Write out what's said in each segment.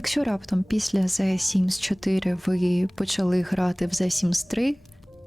Якщо раптом після The Sims 4 ви почали грати в The Sims 3,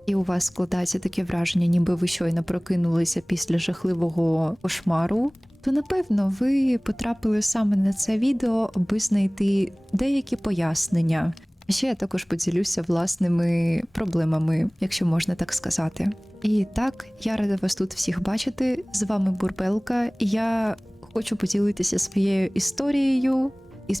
і у вас складається таке враження, ніби ви щойно прокинулися після жахливого кошмару, то напевно ви потрапили саме на це відео, аби знайти деякі пояснення. Ще я також поділюся власними проблемами, якщо можна так сказати. І так, я рада вас тут всіх бачити. З вами Бурбелка, і я хочу поділитися своєю історією із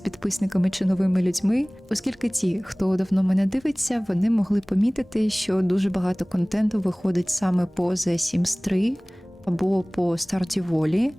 підписниками чи новими людьми, оскільки ті, хто давно мене дивиться, вони могли помітити, що дуже багато контенту виходить саме по The Sims 3 або по старті волі.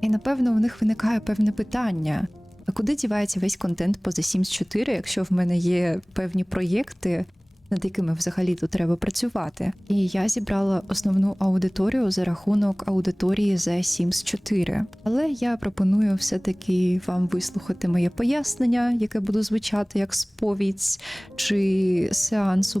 І напевно у них виникає певне питання: а куди дівається весь контент по The Sims 4, якщо в мене є певні проєкти, над якими взагалі тут треба працювати? І я зібрала основну аудиторію за рахунок аудиторії The Sims 4. Але я пропоную все-таки вам вислухати моє пояснення, яке буде звучати як сповідь чи сеансу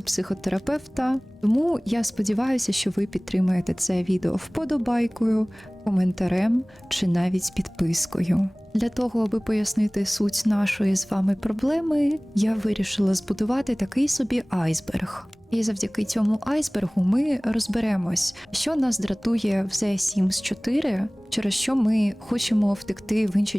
психотерапевта. Тому я сподіваюся, що ви підтримаєте це відео вподобайкою, коментарем чи навіть підпискою. Для того, аби пояснити суть нашої з вами проблеми, я вирішила збудувати такий собі айсберг. І завдяки цьому айсбергу ми розберемось, що нас дратує в The Sims 4, через що ми хочемо втекти в інші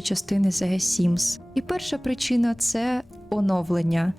частини The Sims. І перша причина це оновлення.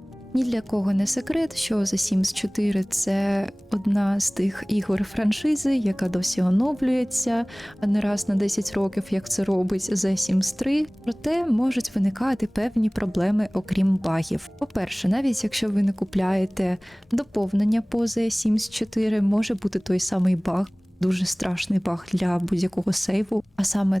Ні для кого не секрет, що The Sims 4 це одна з тих ігор франшизи, яка досі оновлюється, не раз на 10 років, як це робить The Sims 3. Проте можуть виникати певні проблеми, окрім багів. По-перше, навіть якщо ви не купляєте доповнення по The Sims 4, може бути той самий баг. Дуже страшний баг для будь-якого сейву, а саме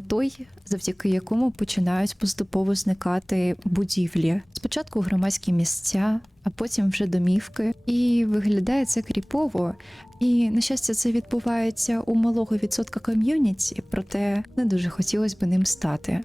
той, завдяки якому починають поступово зникати будівлі. Спочатку громадські місця, а потім вже домівки. І виглядає це кріпово. І на щастя, це відбувається у малого відсотка ком'юніті, проте не дуже хотілося б ним стати.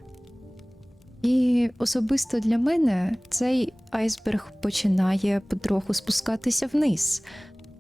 І особисто для мене цей айсберг починає потроху спускатися вниз,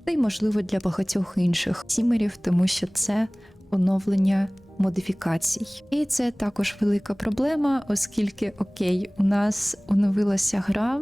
та й можливо для багатьох інших сімерів, тому що це оновлення модифікацій. І це також велика проблема, оскільки окей, у нас оновилася гра.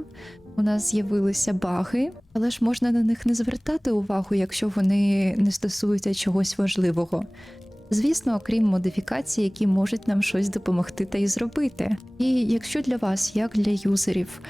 У нас з'явилися баги, але ж можна на них не звертати увагу, якщо вони не стосуються чогось важливого. Звісно, окрім модифікацій, які можуть нам щось допомогти та й зробити. І якщо для вас, як для юзерів,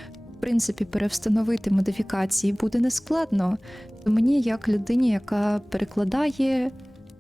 принципі, перевстановити модифікації буде нескладно, то мені, як людині, яка перекладає,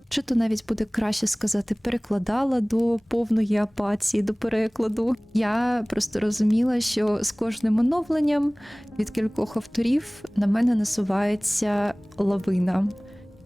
чи то навіть буде краще сказати, перекладала до повної апатії, до перекладу. Я просто розуміла, що з кожним оновленням від кількох авторів на мене насувається лавина.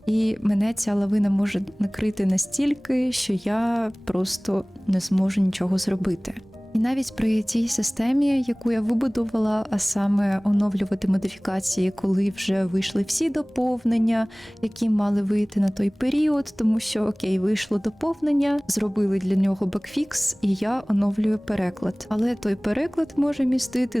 І мене ця лавина може накрити настільки, що я просто не зможу нічого зробити. І навіть при тій системі, яку я вибудувала, а саме оновлювати модифікації, коли вже вийшли всі доповнення, які мали вийти на той період, тому що окей, вийшло доповнення, зробили для нього бекфікс, і я оновлюю переклад. Але той переклад може містити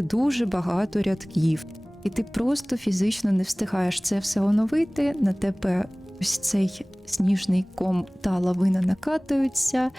дуже багато рядків. І ти просто фізично не встигаєш це все оновити. На тебе ось цей сніжний ком та лавина накатуються.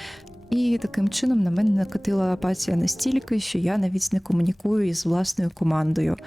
І таким чином на мене накатила апатія настільки, що я навіть не комунікую із власною командою.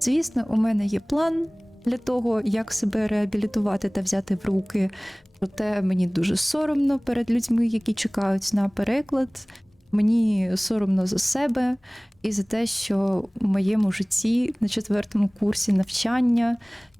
Звісно, у мене є план для того, як себе реабілітувати та взяти в руки. Проте мені дуже соромно перед людьми, які чекають на переклад. Мені соромно за себе і за те, що в моєму житті на четвертому курсі навчання,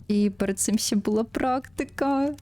і перед цим ще була практика.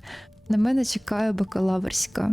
На мене чекає бакалаврська.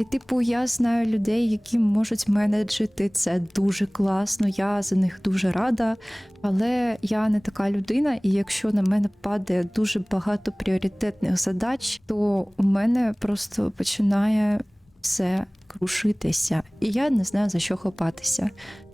І, типу, я знаю людей, які можуть менеджити це дуже класно. Я за них дуже рада. Але я не така людина, і якщо на мене падає дуже багато пріоритетних задач, то у мене просто починає все крушитися, і я не знаю за що хапатися.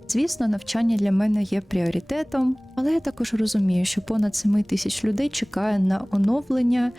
Звісно, навчання для мене є пріоритетом, але я також розумію, що понад 7 тисяч людей чекає на оновлення,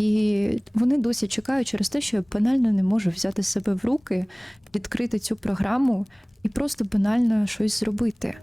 і вони досі чекають через те, що я банально не можу взяти себе в руки, відкрити цю програму і просто банально щось зробити.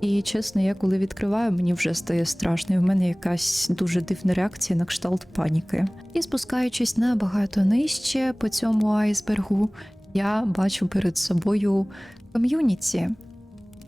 І чесно, я коли відкриваю, мені вже стає страшно. і в мене якась дуже дивна реакція на кшталт паніки. І спускаючись набагато нижче по цьому айсбергу, я бачу перед собою ком'юніті.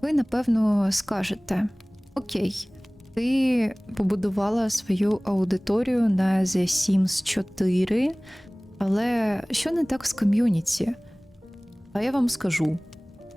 Ви напевно скажете: Окей, ти побудувала свою аудиторію на The Sims 4, але що не так з ком'юніті? А я вам скажу,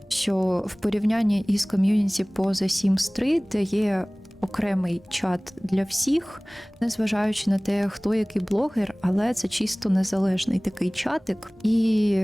що в порівнянні із ком'юніті по The Sims 3, де є окремий чат для всіх, незважаючи на те, хто який блогер, але це чисто незалежний такий чатик. І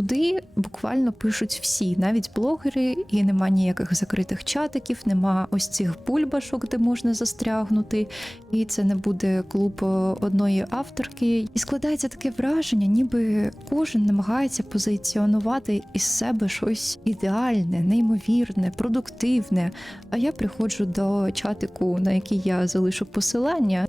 туди буквально пишуть всі, навіть блогери, і нема ніяких закритих чатиків, нема ось цих бульбашок, де можна застрягнути, і це не буде клуб е, одної авторки. І складається таке враження, ніби кожен намагається позиціонувати із себе щось ідеальне, неймовірне, продуктивне. А я приходжу до чатику, на який я залишу посилання,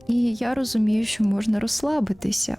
і я розумію, що можна розслабитися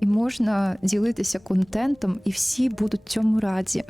і можна ділитися контентом, і всі будуть цьому раді.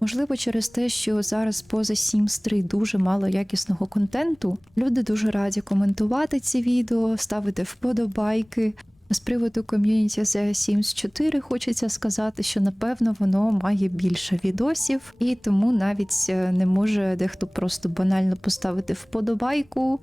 Можливо, через те, що зараз поза Sims 3 дуже мало якісного контенту, люди дуже раді коментувати ці відео, ставити вподобайки. З приводу ком'юніті The Sims 4 хочеться сказати, що напевно воно має більше відосів, і тому навіть е, не може дехто просто банально поставити вподобайку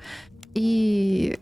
і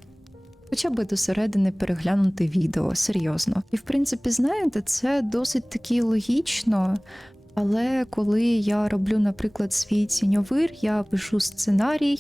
хоча б до середини переглянути відео серйозно. І в принципі, знаєте, це досить таки логічно. Але коли я роблю, наприклад, свій ціньовир, я пишу сценарій,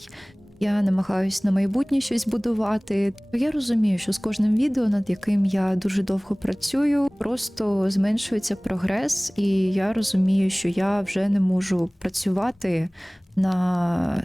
я намагаюся на майбутнє щось будувати, то я розумію, що з кожним відео, над яким я дуже довго працюю, просто зменшується прогрес, і я розумію, що я вже не можу працювати на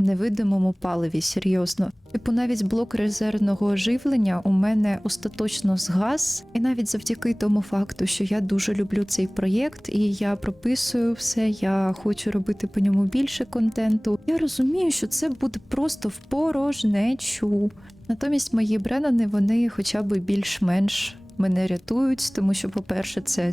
невидимому паливі, серйозно. Типу, навіть блок резервного живлення у мене остаточно згас, і навіть завдяки тому факту, що я дуже люблю цей проєкт, і я прописую все, я хочу робити по ньому більше контенту. Я розумію, що це буде просто в порожнечу. Натомість мої бренани, вони хоча б більш-менш мене рятують, тому що, по-перше, це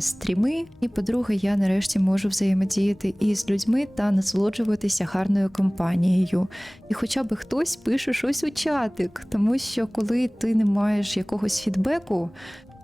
стріми, і по-друге, я нарешті можу взаємодіяти із людьми та насолоджуватися гарною компанією. І хоча б хтось пише щось у чатик, тому що коли ти не маєш якогось фідбеку.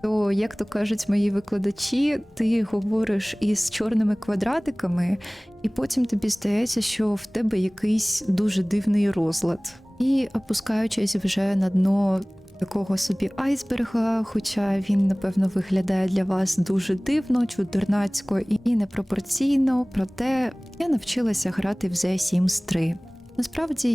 То, як то кажуть мої викладачі, ти говориш із чорними квадратиками, і потім тобі здається, що в тебе якийсь дуже дивний розлад. І опускаючись вже на дно такого собі айсберга, хоча він, напевно, виглядає для вас дуже дивно, чудернацько і непропорційно, проте я навчилася грати в The Sims 3. Насправді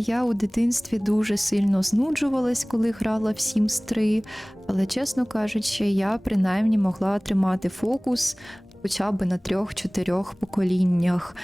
я у дитинстві дуже сильно знуджувалась, коли грала в Sims 3, але, чесно кажучи, я принаймні могла тримати фокус хоча б на трьох-чотирьох поколіннях.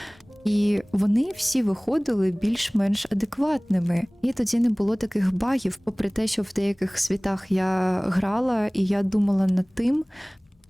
І вони всі виходили більш-менш адекватними. І тоді не було таких багів, попри те, що в деяких світах я грала, і я думала над тим,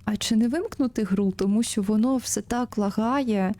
а чи не вимкнути гру, тому що воно все так лагає.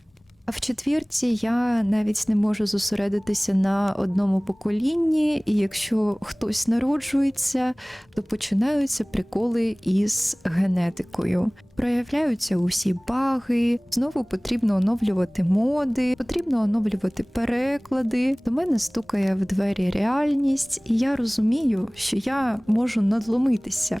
А в четвірці я навіть не можу зосередитися на одному поколінні, і якщо хтось народжується, то починаються приколи із генетикою. Проявляються усі баги, знову потрібно оновлювати моди, потрібно оновлювати переклади. До мене стукає в двері реальність, і я розумію, що я можу надломитися.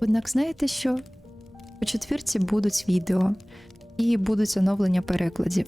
Однак, знаєте що? У четвірці будуть відео і будуть оновлення перекладів.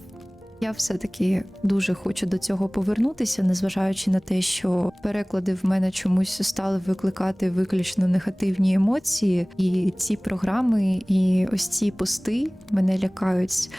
Я все-таки дуже хочу до цього повернутися, незважаючи на те, що переклади в мене чомусь стали викликати виключно негативні емоції, і ці програми, і ось ці пости мене лякають.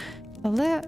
Але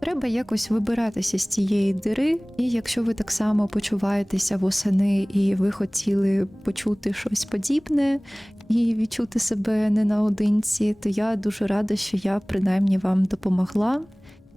треба якось вибиратися з цієї дири. І якщо ви так само почуваєтеся восени, і ви хотіли почути щось подібне. І відчути себе не наодинці, то я дуже рада, що я принаймні вам допомогла.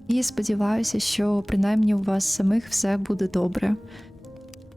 І сподіваюся, що принаймні у вас самих все буде добре.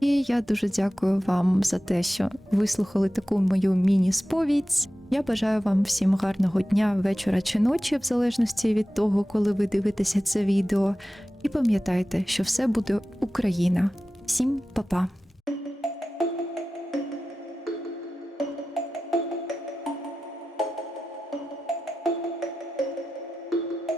І я дуже дякую вам за те, що вислухали таку мою міні-сповідь. Я бажаю вам всім гарного дня, вечора чи ночі, в залежності від того, коли ви дивитеся це відео. І пам'ятайте, що все буде Україна. Всім па-па!